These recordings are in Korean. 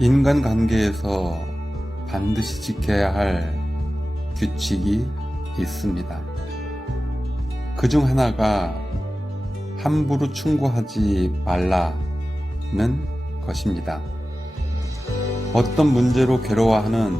인간관계에서 반드시 지켜야 할 규칙이 있습니다. 그 중 하나가 함부로 충고하지 말라는 것입니다. 어떤 문제로 괴로워하는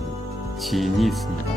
지인이 있습니다.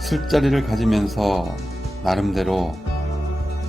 술자리를 가지면서 나름대로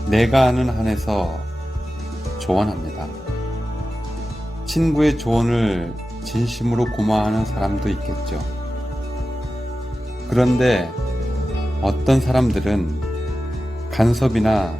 내가 아는 한에서 조언합니다. 친구의 조언을 진심으로 고마워하는 사람도 있겠죠. 그런데 어떤 사람들은 간섭이나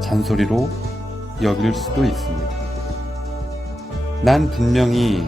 잔소리로 여길 수도 있습니다. 난 분명히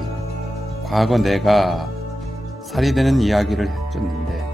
과거 내가 살이 되는 이야기를 해줬는데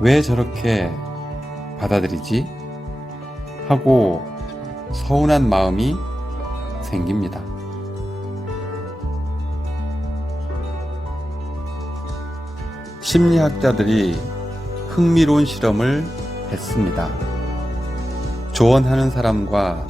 왜 저렇게 받아들이지? 하고 서운한 마음이 생깁니다. 심리학자들이 흥미로운 실험을 했습니다. 조언하는 사람과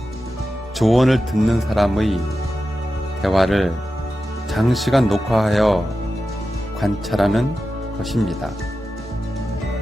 조언을 듣는 사람의 대화를 장시간 녹화하여 관찰하는 것입니다.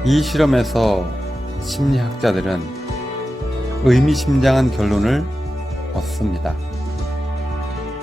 이 실험에서 심리학자들은 의미심장한 결론을 얻습니다.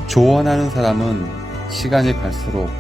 조언하는 사람은 시간이 갈수록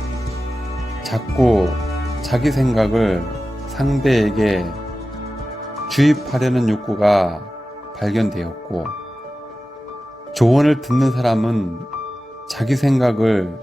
자꾸 자기 생각을 상대에게 주입하려는 욕구가 발견되었고, 조언을 듣는 사람은 자기 생각을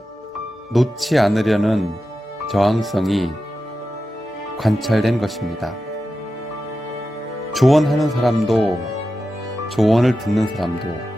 놓지 않으려는 저항성이 관찰된 것입니다. 조언하는 사람도 조언을 듣는 사람도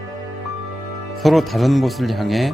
서로 다른 곳을 향해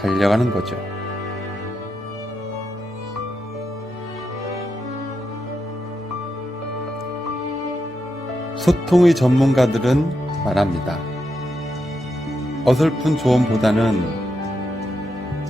달려가는 거죠. 소통의 전문가들은 말합니다. 어설픈 조언보다는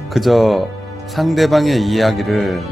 그저 상대방의 이야기를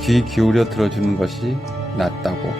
귀 기울여 들어주는 것이 낫다고.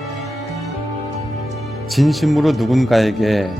진심으로 누군가에게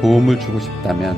도움을 주고 싶다면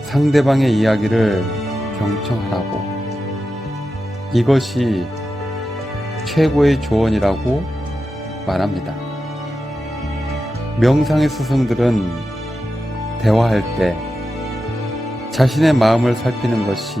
상대방의 이야기를 경청하라고. 이것이 최고의 조언이라고 말합니다. 명상의 스승들은 대화할 때 자신의 마음을 살피는 것이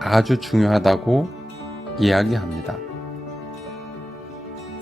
아주 중요하다고 이야기합니다.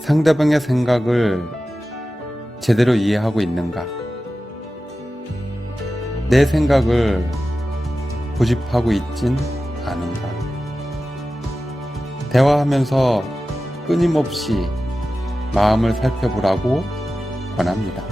상대방의 생각을 제대로 이해하고 있는가? 내 생각을 고집하고 있진 않은가? 대화하면서 끊임없이 마음을 살펴보라고 권합니다.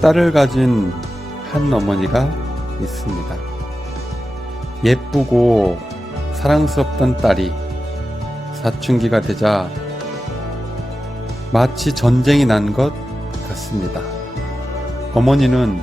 딸을 가진 한 어머니가 있습니다. 예쁘고 사랑스럽던 딸이 사춘기가 되자 마치 전쟁이 난 것 같습니다. 어머니는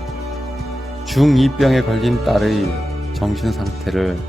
중2병에 걸린 딸의 정신 상태를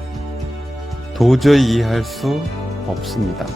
도저히 이해할 수 없습니다.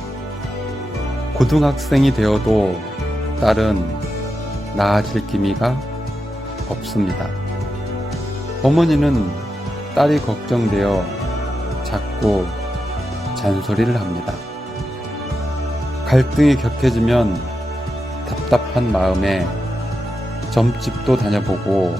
고등학생이 되어도 딸은 나아질 기미가 없습니다. 어머니는 딸이 걱정되어 자꾸 잔소리를 합니다. 갈등이 격해지면 답답한 마음에 점집도 다녀보고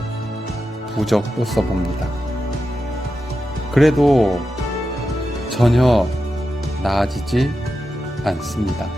부적도 써봅니다. 그래도 전혀 나아지지 않습니다.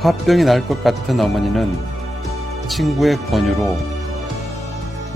화병이 날 것 같은 어머니는 친구의 권유로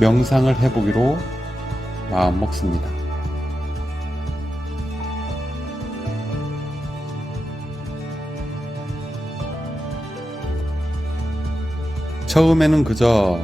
명상을 해보기로 마음먹습니다. 처음에는 그저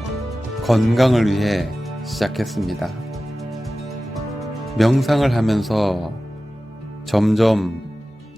건강을 위해 시작했습니다. 명상을 하면서 점점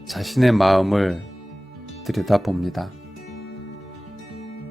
자신의 마음을 들여다봅니다.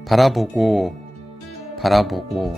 바라보고, 바라보고,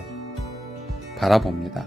바라봅니다.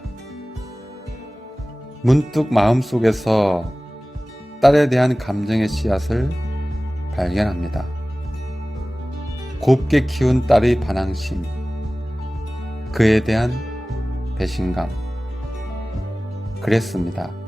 문득 마음속에서 딸에 대한 감정의 씨앗을 발견합니다. 곱게 키운 딸의 반항심, 그에 대한 배신감. 그랬습니다.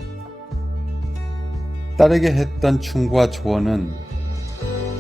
딸에게 했던 충고와 조언은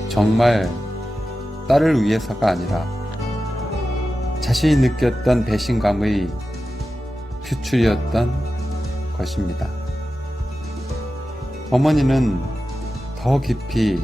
정말 딸을 위해서가 아니라 자신이 느꼈던 배신감의 표출이었던 것입니다. 어머니는 더 깊이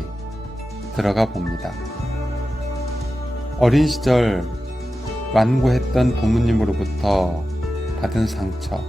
들어가 봅니다. 어린 시절 완고했던 부모님으로부터 받은 상처,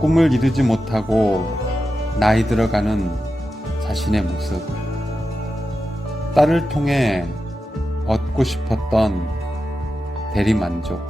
꿈을 이루지 못하고 나이 들어가는 자신의 모습, 딸을 통해 얻고 싶었던 대리만족,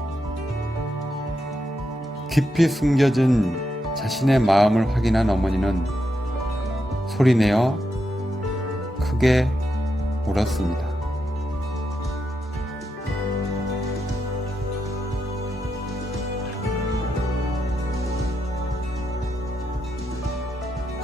깊이 숨겨진 자신의 마음을 확인한 어머니는 소리내어 크게 울었습니다.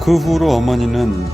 그 후로 어머니는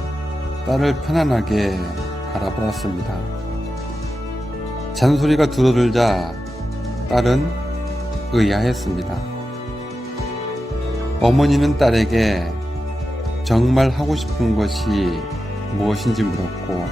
딸을 편안하게 바라보았습니다. 잔소리가 줄어들자 딸은 의아했습니다. 어머니는 딸에게 정말 하고 싶은 것이 무엇인지 물었고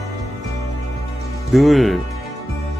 늘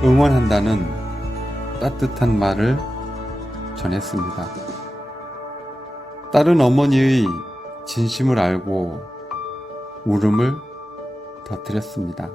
응원한다는 따뜻한 말을 전했습니다. 딸은 어머니의 진심을 알고 울음을 터뜨렸습니다.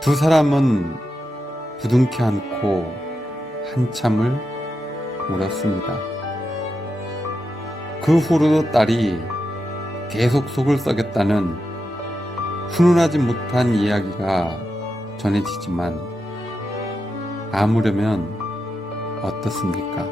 두 사람은 부둥켜 안고 한참을 울었습니다. 그 후로도 딸이 계속 속을 썩였다는 훈훈하지 못한 이야기가 전해지지만 아무려면 어떻습니까?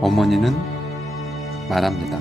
어머니는 말합니다.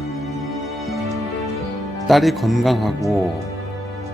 딸이 건강하고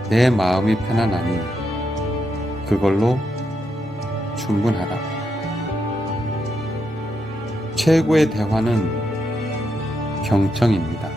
내 마음이 편안하니 그걸로 충분하다. 최고의 대화는 경청입니다.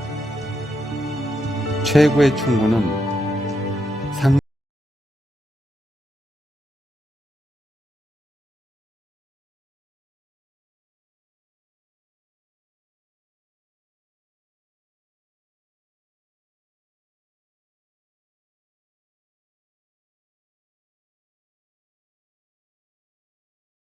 최고의 충고는 상